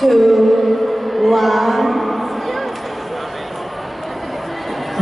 two, one.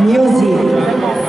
Music.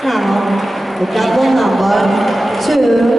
count. Example number two.